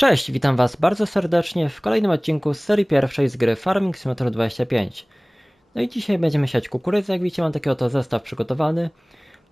Cześć, witam Was bardzo serdecznie w kolejnym odcinku z serii pierwszej z gry Farming Simulator 25. No i dzisiaj będziemy siać kukurydzę, jak widzicie mam taki oto zestaw przygotowany.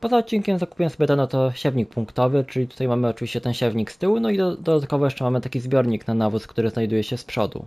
Poza odcinkiem zakupiłem sobie ten oto siewnik punktowy, czyli tutaj mamy oczywiście ten siewnik z tyłu, no i do, dodatkowo jeszcze mamy taki zbiornik na nawóz, który znajduje się z przodu.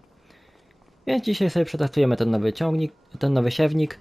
Więc dzisiaj sobie przetestujemy ten nowy ciągnik, ten nowy siewnik.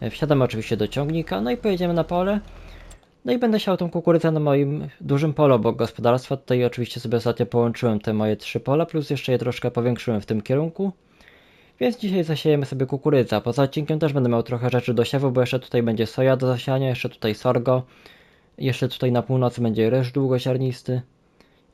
E, Wsiadamy oczywiście do ciągnika, no i pojedziemy na pole. No i będę siał tą kukurydzę na moim dużym polu obok gospodarstwa. Tutaj oczywiście sobie ostatnio połączyłem te moje trzy pola, plus jeszcze je troszkę powiększyłem w tym kierunku. Więc dzisiaj zasiejemy sobie kukurydzę. Poza odcinkiem też będę miał trochę rzeczy do siewu, bo jeszcze tutaj będzie soja do zasiania, jeszcze tutaj sorgo. Jeszcze tutaj na północy będzie ryż długoziarnisty.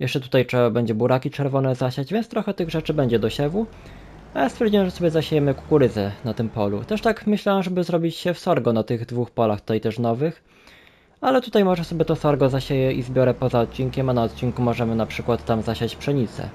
Jeszcze tutaj trzeba będzie buraki czerwone zasiać, więc trochę tych rzeczy będzie do siewu. A ja stwierdziłem, że sobie zasiejemy kukurydzę na tym polu. Też tak myślałem, żeby zrobić siew sorgo na tych dwóch polach tutaj też nowych. Ale tutaj może sobie to sorgo zasieję i zbiorę poza odcinkiem, a na odcinku możemy na przykład tam zasiać pszenicę.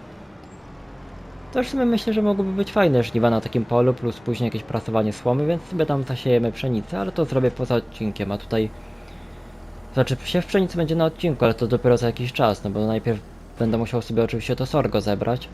To w sumie myślę, że mogłyby być fajne żniwa na takim polu, plus później jakieś prasowanie słomy, więc sobie tam zasiejemy pszenicę, ale to zrobię poza odcinkiem, a tutaj... Znaczy, siew pszenicy będzie na odcinku, ale to dopiero za jakiś czas, no bo najpierw będę musiał sobie oczywiście to sorgo zebrać.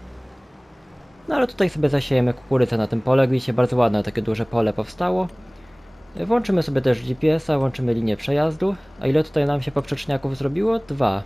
No ale tutaj sobie zasiejemy kukurydzę na tym pole, jak widzicie bardzo ładne takie duże pole powstało. Włączymy sobie też GPS-a, włączymy linię przejazdu. A ile tutaj nam się poprzeczniaków zrobiło? Dwa.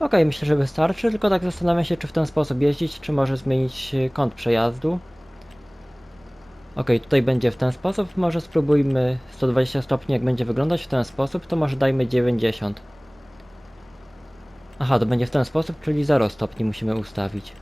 Ok, myślę, że wystarczy, tylko tak zastanawiam się, czy w ten sposób jeździć, czy może zmienić e, kąt przejazdu. Ok, tutaj będzie w ten sposób, może spróbujmy 120 stopni, jak będzie wyglądać w ten sposób, to może dajmy 90. Aha, to będzie w ten sposób, czyli 0 stopni musimy ustawić.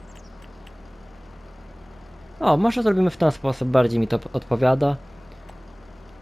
O, może zrobimy w ten sposób, bardziej mi to odpowiada.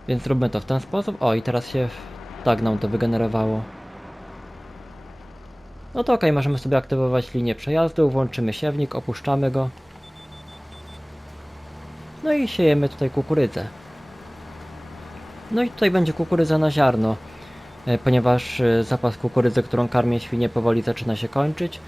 Więc zróbmy to w ten sposób. O, i teraz się tak nam to wygenerowało. No to ok, możemy sobie aktywować linię przejazdu, włączymy siewnik, opuszczamy go. No i siejemy tutaj kukurydzę. No i tutaj będzie kukurydza na ziarno, e, ponieważ e, zapas kukurydzy, którą karmię świnie powoli zaczyna się kończyć.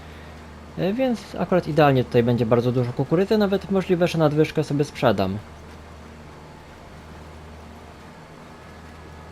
E, Więc akurat idealnie tutaj będzie bardzo dużo kukurydzy, nawet możliwe, że nadwyżkę sobie sprzedam.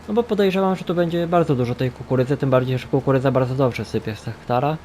No bo podejrzewam, że tu będzie bardzo dużo tej kukurydzy, tym bardziej, że kukurydza bardzo dobrze sypie z hektara.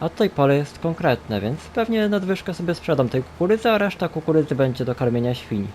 A tutaj pole jest konkretne, więc pewnie nadwyżkę sobie sprzedam tej kukurydzy, a reszta kukurydzy będzie do karmienia świń.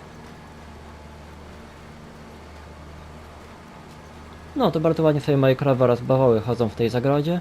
No to bardzo ładnie sobie moje krowy oraz bawoły chodzą w tej zagrodzie.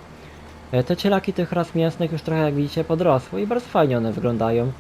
E, Te cielaki tych ras mięsnych już trochę jak widzicie podrosły i bardzo fajnie one wyglądają.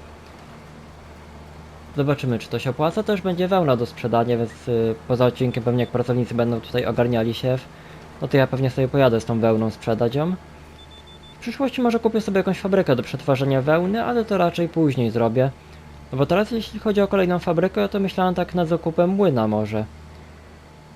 Zobaczymy, czy to się opłaca. Też będzie wełna do sprzedania, więc y, poza odcinkiem pewnie jak pracownicy będą tutaj ogarniali siew, no to ja pewnie sobie pojadę z tą wełną sprzedać ją. W przyszłości może kupię sobie jakąś fabrykę do przetwarzania wełny, ale to raczej później zrobię. No bo teraz jeśli chodzi o kolejną fabrykę, to myślałem tak nad zakupem młyna może.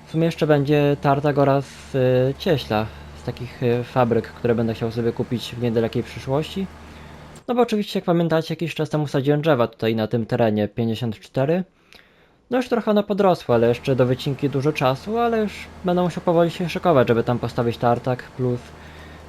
W sumie jeszcze będzie tartak oraz y, cieśla z takich y, fabryk, które będę chciał sobie kupić w niedalekiej przyszłości. No bo oczywiście, jak pamiętacie, jakiś czas temu sadziłem drzewa tutaj na tym terenie 54. No już trochę one podrosły, ale jeszcze do wycinki dużo czasu, ale już będę musiał powoli się szykować, żeby tam postawić tartak, plus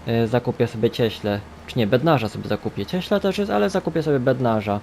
yy, zakupię sobie cieśle. Czy nie, bednarza sobie zakupię. Cieśla też jest, ale zakupię sobie bednarza.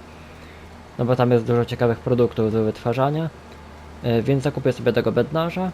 No bo tam jest dużo ciekawych produktów do wytwarzania. Yy, więc zakupię sobie tego bednarza.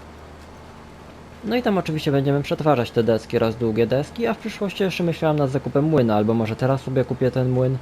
No i tam oczywiście będziemy przetwarzać te deski oraz długie deski, a w przyszłości jeszcze myślałem nad zakupem młyna, albo może teraz sobie kupię ten młyn.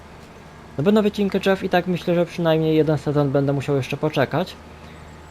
No na wycinkę drzew i tak myślę, że przynajmniej jeden sezon będę musiał jeszcze poczekać.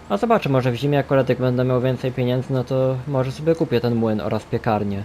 A zobaczę, może w zimie akurat jak będę miał więcej pieniędzy, no to może sobie kupię ten młyn oraz piekarnię.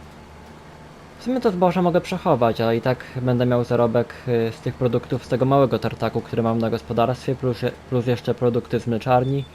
W sumie to zboże mogę przechować, a i tak będę miał zarobek y, z tych produktów z tego małego tartaku, który mam na gospodarstwie, plus, plus jeszcze produkty z mleczarni.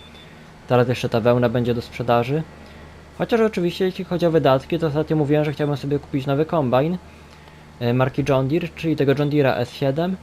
Teraz jeszcze ta wełna będzie do sprzedaży. Chociaż oczywiście jeśli chodzi o wydatki, to ostatnio mówiłem, że chciałbym sobie kupić nowy kombajn e, marki John Deere, czyli tego John Deere'a S7.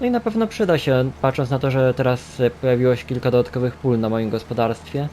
No i na pewno przyda się, patrząc na to, że teraz e, pojawiło się kilka dodatkowych pól na moim gospodarstwie.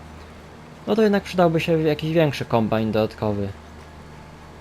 No to jednak przydałby się jakiś większy kombajn dodatkowy.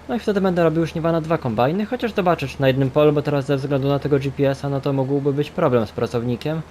No i wtedy będę robił już nieba na dwa kombajny, chociaż zobaczę czy na jednym polu, bo teraz ze względu na tego GPS-a, no to mógłby być problem z pracownikiem.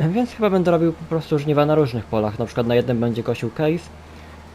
Więc chyba będę robił po prostu żniwa na różnych polach, na przykład na jednym będzie kosił case,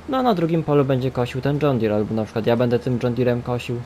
no na drugim polu będzie kosił ten John Deere, albo na przykład ja będę tym John Deerem kosił.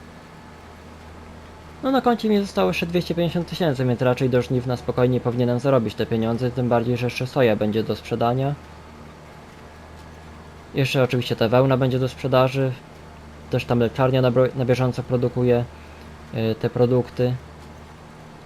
No na koncie mi zostało jeszcze 250 tysięcy, więc raczej do żniw na spokojnie powinienem zarobić te pieniądze, tym bardziej, że jeszcze soja będzie do sprzedania. Jeszcze oczywiście ta wełna będzie do sprzedaży. Też ta mleczarnia na, na bieżąco produkuje y, te produkty.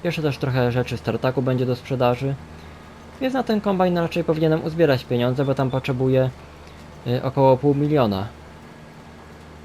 Jeszcze też trochę rzeczy z tartaku będzie do sprzedaży. Więc na ten kombajn raczej powinienem uzbierać pieniądze, bo tam potrzebuję około pół miliona.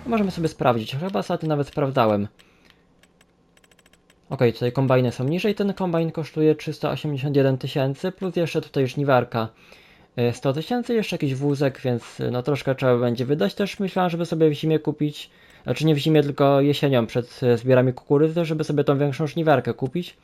Możemy sobie sprawdzić, chyba ostatnio nawet sprawdzałem. Ok, tutaj kombajny są niżej, ten kombajn kosztuje 381 tysięcy, plus jeszcze tutaj żniwarka y, 100 tysięcy, jeszcze jakiś wózek, więc y, no troszkę trzeba będzie wydać. Też myślałem, żeby sobie w zimie kupić, znaczy nie w zimie, tylko jesienią przed y, zbiorami kukurydzy, żeby sobie tą większą żniwarkę kupić.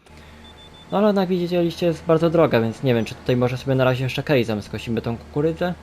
No ale jak widzieliście jest bardzo droga, więc nie wiem, czy tutaj może sobie na razie jeszcze case'em skosimy tą kukurydzę,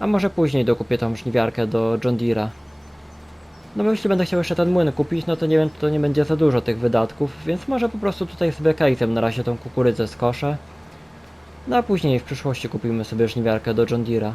a może później dokupię tą żniwiarkę do John Deere'a. No bo jeśli będę chciał jeszcze ten młyn kupić, no to nie wiem, to nie będzie za dużo tych wydatków, więc może po prostu tutaj sobie case'em na razie tą kukurydzę skoszę. No a później w przyszłości kupimy sobie żniwiarkę do John Deere'a.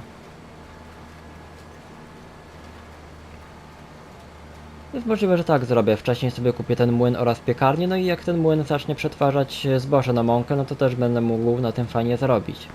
Jest możliwe, że tak zrobię. Wcześniej sobie kupię ten młyn oraz piekarnię, no i jak ten młyn zacznie przetwarzać zboże na mąkę, no to też będę mógł na tym fajnie zarobić.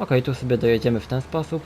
Ok, tu sobie dojedziemy w ten sposób.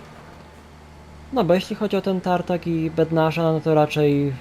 No bo jeśli chodzi o ten tartak i bednarza, no to raczej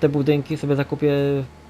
te budynki sobie zakupię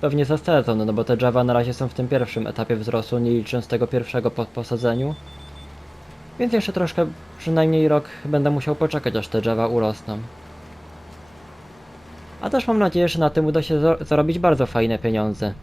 pewnie za sezon, no bo te drzewa na razie są w tym pierwszym etapie wzrostu, nie licząc tego pierwszego po posadzeniu. Więc jeszcze troszkę, przynajmniej rok będę musiał poczekać, aż te drzewa urosną. A też mam nadzieję, że na tym uda się zarobić bardzo fajne pieniądze.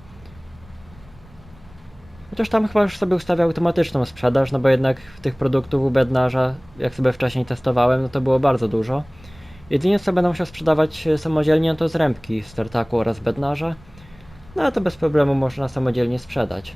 Chociaż tam chyba już sobie ustawię automatyczną sprzedaż, no bo jednak tych produktów u bednarza, jak sobie wcześniej testowałem, no to było bardzo dużo. Jedynie co będę musiał sprzedawać e, samodzielnie to zrębki z tartaku oraz bednarza. No ale to bez problemu można samodzielnie sprzedać.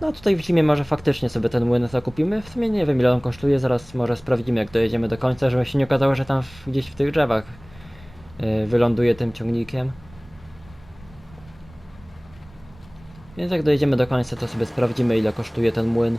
No tutaj w zimie może faktycznie sobie ten młyn zakupimy. W sumie nie wiem ile on kosztuje, zaraz może sprawdzimy jak dojedziemy do końca, żeby się nie okazało, że tam gdzieś w tych drzewach yy, wyląduje tym ciągnikiem. Więc jak dojedziemy do końca to sobie sprawdzimy ile kosztuje ten młyn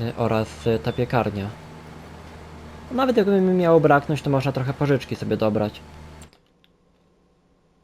yy, oraz yy, ta piekarnia. Nawet jakby mi miało braknąć, to można trochę pożyczki sobie dobrać.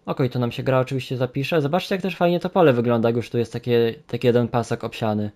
Okej, to nam się gra oczywiście zapisze. Zobaczcie jak też fajnie to pole wygląda, jak już tu jest takie, taki jeden pasek obsiany.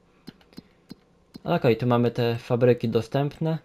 Okej, tu mamy te fabryki dostępne.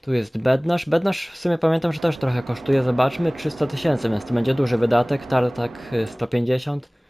Tu jest bednarz. Bednarz w sumie pamiętam, że też trochę kosztuje. Zobaczmy, 300 tysięcy, więc to będzie duży wydatek. Tartak y, 150.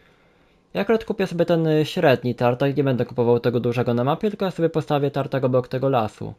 Ja akurat kupię sobie ten y, średni tartak, nie będę kupował tego dużego na mapie, tylko ja sobie postawię tartak obok tego lasu.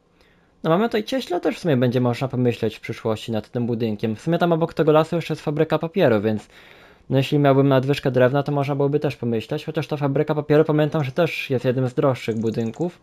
No mamy tutaj cieśla, też w sumie będzie można pomyśleć w przyszłości nad tym budynkiem. W sumie tam obok tego lasu jeszcze jest fabryka papieru, więc no jeśli miałbym nadwyżkę drewna, to można byłoby też pomyśleć. Chociaż ta fabryka papieru pamiętam, że też jest jednym z droższych budynków.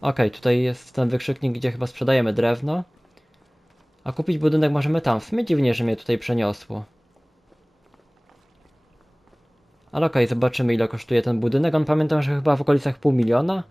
Okej, tutaj jest ten wykrzyknik, gdzie chyba sprzedajemy drewno. A kupić budynek możemy tam. W sumie dziwnie, że mnie tutaj przeniosło. Ale okej, zobaczymy ile kosztuje ten budynek. On pamiętam, że chyba w okolicach pół miliona.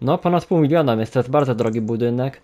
No, ponad pół miliona, więc to jest bardzo drogi budynek.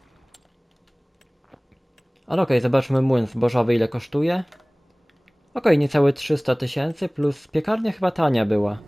Ale okej, zobaczmy młyn zbożowy ile kosztuje. Okej, niecałe 300 tysięcy, plus piekarnia chyba tania była.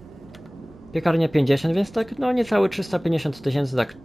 Piekarnia 50, więc tak, no niecałe 350 tysięcy, tak,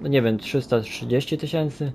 no nie wiem, 330 tysięcy.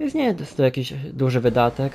Więc nie jest to jakiś duży wydatek.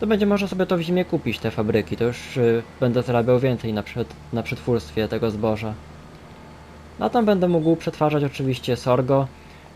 To będzie można sobie to w zimie kupić, te fabryki, to już y, będę zarabiał więcej na, przed, na przetwórstwie tego zboża. A tam będę mógł przetwarzać oczywiście sorgo,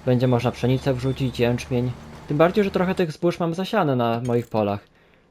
będzie można pszenicę wrzucić, jęczmień. Tym bardziej, że trochę tych zbóż mam zasiane na moich polach.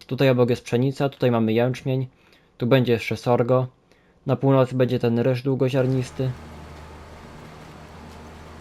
Tutaj obok jest pszenica, tutaj mamy jęczmień, tu będzie jeszcze sorgo. Na północy będzie ten ryż długoziarnisty.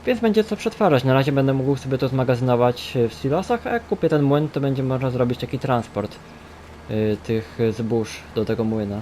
Więc będzie co przetwarzać. Na razie będę mógł sobie to zmagazynować w silosach, a jak kupię ten młyn, to będzie można zrobić taki transport y, tych zbóż do tego młyna.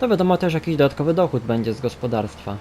To wiadomo też jakiś dodatkowy dochód będzie z gospodarstwa.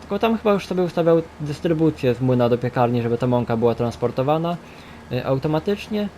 Tylko tam chyba już sobie ustawiał dystrybucję z młyna do piekarni, żeby ta mąka była transportowana y, automatycznie.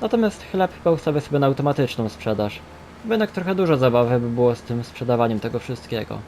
Natomiast chleb chyba ustawię sobie na automatyczną sprzedaż. Bo jednak trochę dużo zabawy by było z tym sprzedawaniem tego wszystkiego.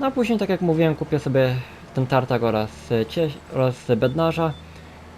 No a później, tak jak mówiłem, kupię sobie ten tartak oraz, y, cie, oraz bednarza.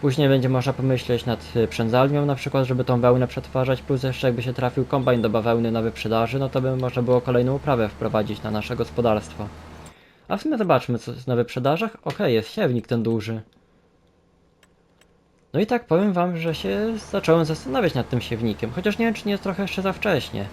Później będzie można pomyśleć nad y, przędzalnią na przykład, żeby tą wełnę przetwarzać, plus jeszcze jakby się trafił kombajn do bawełny na wyprzedaży, no to by można było kolejną uprawę wprowadzić na nasze gospodarstwo. A w sumie zobaczmy co jest na wyprzedażach. Okej, jest siewnik ten duży. No i tak powiem wam, że się zacząłem zastanawiać nad tym siewnikiem, chociaż nie wiem, czy nie jest trochę jeszcze za wcześnie.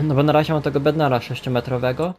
No bo na razie mam tego bednara 6-metrowego.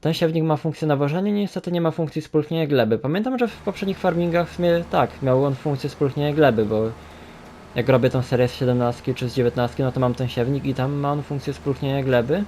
Ten siewnik ma funkcję nawożenia, niestety nie ma funkcji spulchnienia gleby. Pamiętam, że w poprzednich farmingach w sumie tak, miał on funkcję spulchnienia gleby, bo jak robię tą serię z 17 czy z 19, no to mam ten siewnik i tam ma on funkcję spulchnienia gleby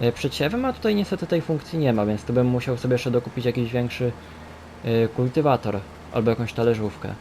e, przed siewem, a tutaj niestety tej funkcji nie ma, więc to bym musiał sobie jeszcze dokupić jakiś większy e, kultywator albo jakąś talerzówkę.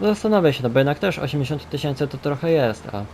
No Zastanawiam się, no bo jednak też 80 tysięcy to trochę jest, a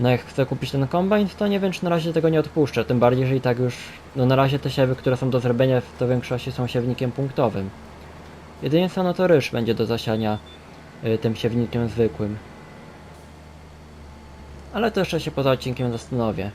no jak chcę kupić ten kombajn, to nie wiem, czy na razie tego nie odpuszczę, tym bardziej, że i tak już, no na razie te siewy, które są do zrobienia, w to większości są siewnikiem punktowym. Jedynie co, no to ryż będzie do zasiania y, tym siewnikiem zwykłym. Ale to jeszcze się poza odcinkiem zastanowię.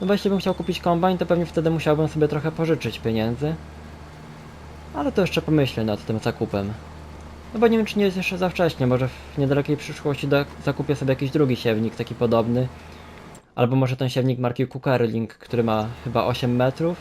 No bo jeśli bym chciał kupić kombajn, to pewnie wtedy musiałbym sobie trochę pożyczyć pieniędzy. Ale to jeszcze pomyślę nad tym zakupem. No bo nie wiem, czy nie jest jeszcze za wcześnie, może w niedalekiej przyszłości zakupię sobie jakiś drugi siewnik, taki podobny. Albo może ten siewnik marki Kukerling, który ma chyba 8 metrów.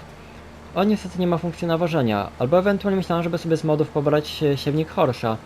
On niestety nie ma funkcji nawożenia. Albo ewentualnie myślałem, żeby sobie z modów pobrać e, siewnik Horsza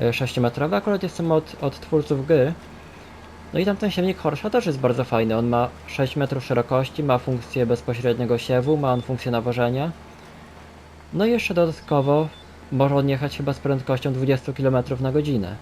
6-metrowy. Akurat jest to mod od twórców gry. No i tam ten siewnik Horsza też jest bardzo fajny. On ma 6 metrów szerokości, ma funkcję bezpośredniego siewu, ma on funkcję nawożenia. No i jeszcze dodatkowo może on jechać chyba z prędkością 20 km na godzinę.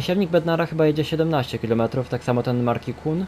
Siewnik Bednara chyba jedzie 17 km, tak samo ten marki Kun.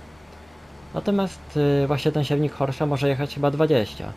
Natomiast y, właśnie ten siewnik Horsza może jechać chyba 20.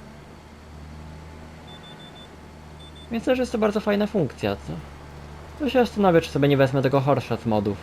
Więc też jest to bardzo fajna funkcja, co? To się zastanawiam, czy sobie nie wezmę tego Horsza z modów.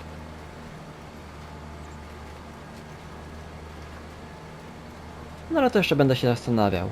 No ale to jeszcze będę się zastanawiał.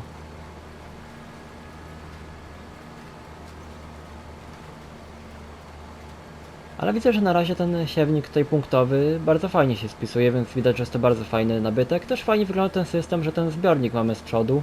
Ale widzę, że na razie ten siewnik tutaj punktowy bardzo fajnie się spisuje, więc widać, że jest to bardzo fajny nabytek. Też fajnie wygląda ten system, że ten zbiornik mamy z przodu.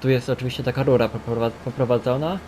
Tu jest oczywiście taka rura poprowa- poprowadzona.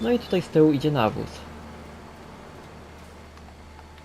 No i tutaj z tyłu idzie nawóz.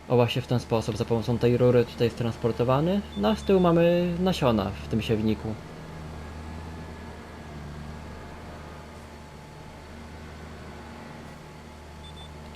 O właśnie w ten sposób, za pomocą tej rury tutaj jest transportowany. No a z tyłu mamy nasiona w tym siewniku.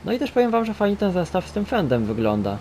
No i też powiem wam, że fajnie ten zestaw z tym fendem wygląda.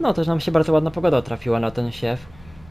No, też nam się bardzo ładna pogoda trafiła na ten siew.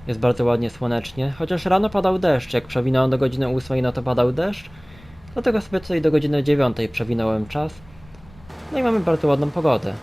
Jest bardzo ładnie słonecznie, chociaż rano padał deszcz, jak przewinąłem do godziny 8 no to padał deszcz. Dlatego sobie tutaj do godziny 9 przewinąłem czas. No i mamy bardzo ładną pogodę.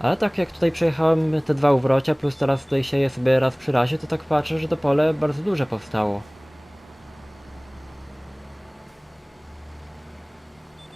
Ale tak jak tutaj przejechałem te dwa uwrocia, plus teraz tutaj sieję sobie raz przy razie, to tak patrzę, że to pole bardzo duże powstało.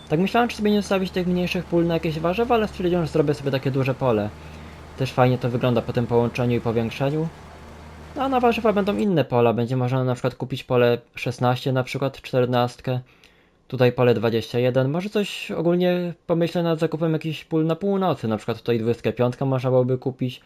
Tak myślałem, czy sobie nie zostawić tych mniejszych pól na jakieś warzywa, ale stwierdziłem, że zrobię sobie takie duże pole. Też fajnie to wygląda po tym połączeniu i powiększeniu. No a na warzywa będą inne pola, będzie można na przykład kupić pole 16, na przykład 14. Tutaj pole 21. Może coś ogólnie pomyślę nad zakupem jakichś pól na północy. Na przykład tutaj 25 można byłoby kupić.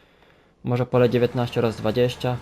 Może pole 19 oraz 20.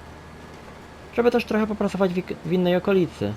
Żeby też trochę popracować w, w innej okolicy.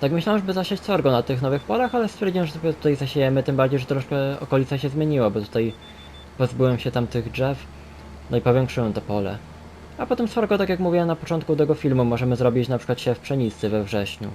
Tak myślałem, żeby zasiać sorgo na tych nowych polach, ale stwierdziłem, że sobie tutaj zasiejemy, tym bardziej, że troszkę okolica się zmieniła, bo tutaj pozbyłem się tam tych drzew, no i powiększyłem to pole. A potem sorgo, tak jak mówiłem na początku tego filmu, możemy zrobić na przykład siew pszenicy we wrześniu.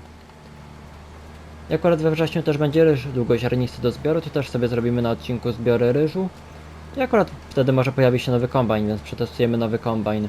I akurat we wrześniu też będzie ryż długoziarnisty do zbioru, to też sobie zrobimy na odcinku zbiory ryżu. I akurat wtedy może pojawi się nowy kombajn, więc przetestujemy nowy kombajn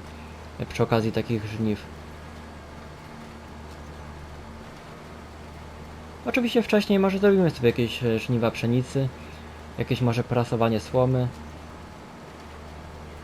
przy okazji takich żniw. Oczywiście wcześniej może zrobimy sobie jakieś e, żniwa pszenicy, jakieś może prasowanie słomy.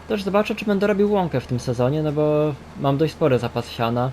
Też zobaczę, czy będę robił łąkę w tym sezonie, no bo mam dość spory zapas siana.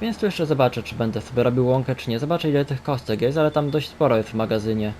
Więc tu jeszcze zobaczę, czy będę sobie robił łąkę, czy nie. Zobaczę, ile tych kostek jest, ale tam dość sporo jest w magazynie.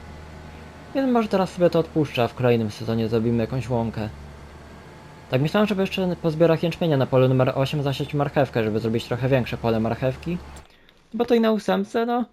Więc może teraz sobie to odpuszczę, a w kolejnym sezonie zrobimy jakąś łąkę. Tak myślałem, żeby jeszcze po zbiorach jęczmienia na polu numer 8 zasiać marchewkę, żeby zrobić trochę większe pole marchewki. Bo to i na ósemce, no...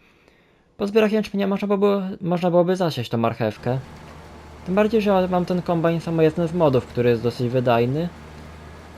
Po zbiorach jęczmienia można byłoby, można byłoby zasiać tą marchewkę. Tym bardziej, że mam ten kombajn samojezdny z modów, który jest dosyć wydajny.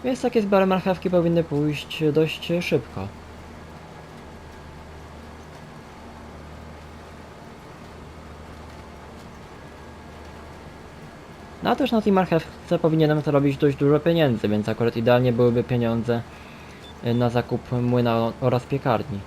Więc takie zbiory marchewki powinny pójść dość szybko. No a też na tej marchewce powinienem zarobić dość dużo pieniędzy, więc akurat idealnie byłyby pieniądze y, na zakup młyna oraz piekarni.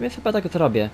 Więc chyba tak zrobię.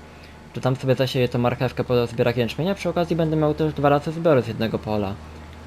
Że tam sobie zasieję tą marchewkę po zbierach jęczmienia, przy okazji będę miał też dwa razy zbiory z jednego pola.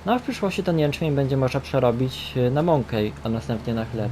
No a w przyszłości ten jęczmień będzie można przerobić y, na mąkę, a następnie na chleb.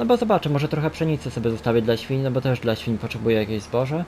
No bo zobaczę, może trochę pszenicy sobie zostawię dla świń, no bo też dla świń potrzebuję jakieś zboże.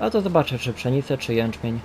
A to zobaczę, czy pszenicę, czy jęczmień.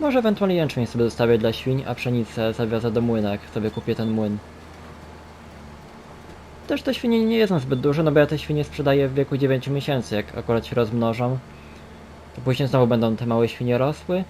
Może ewentualnie jęczmień sobie zostawię dla świń, a pszenicę zawiozę do młyna, jak sobie kupię ten młyn. Też te świnie nie jedzą zbyt dużo, no bo ja te świnie sprzedaję w wieku 9 miesięcy, jak akurat się rozmnożą. To później znowu będą te małe świnie rosły,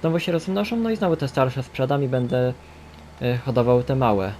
znowu się rozmnożą, no i znowu te starsze sprzedam i będę y, hodował te małe.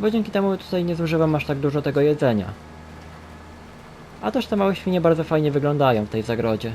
Bo dzięki temu tutaj nie zużywam aż tak dużo tego jedzenia. A też te małe świnie bardzo fajnie wyglądają w tej zagrodzie.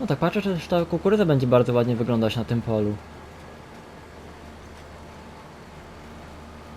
No tak patrzę, też ta kukurydza będzie bardzo ładnie wyglądać na tym polu.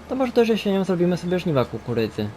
To może też jesienią zrobimy sobie żniwa kukurydzy.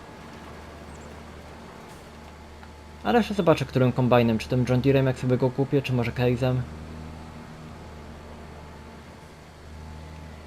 Ale jeszcze zobaczę, którym kombajnem, czy tym John Deere'em jak sobie go kupię, czy może Case'em.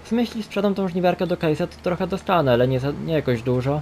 W sumie jeśli sprzedam tą żniwiarkę do Case'a, to trochę dostanę, ale nie, za, nie jakoś dużo.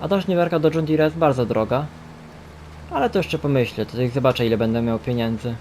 A ta żniwiarka do John Deere'a jest bardzo droga. Ale to jeszcze pomyślę, jak zobaczę ile będę miał pieniędzy.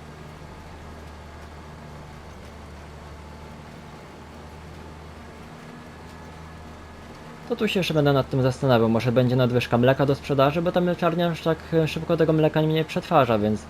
To tu się jeszcze będę nad tym zastanawiał. Może będzie nadwyżka mleka do sprzedaży, bo ta mleczarnia już tak e, szybko tego mleka nie przetwarza, więc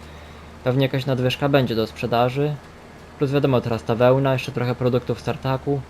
pewnie jakaś nadwyżka będzie do sprzedaży. Plus wiadomo, teraz ta wełna, jeszcze trochę produktów z tartaku.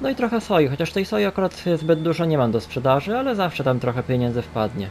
No i trochę soi, chociaż tej soi akurat zbyt dużo nie mam do sprzedaży, ale zawsze tam trochę pieniędzy wpadnie.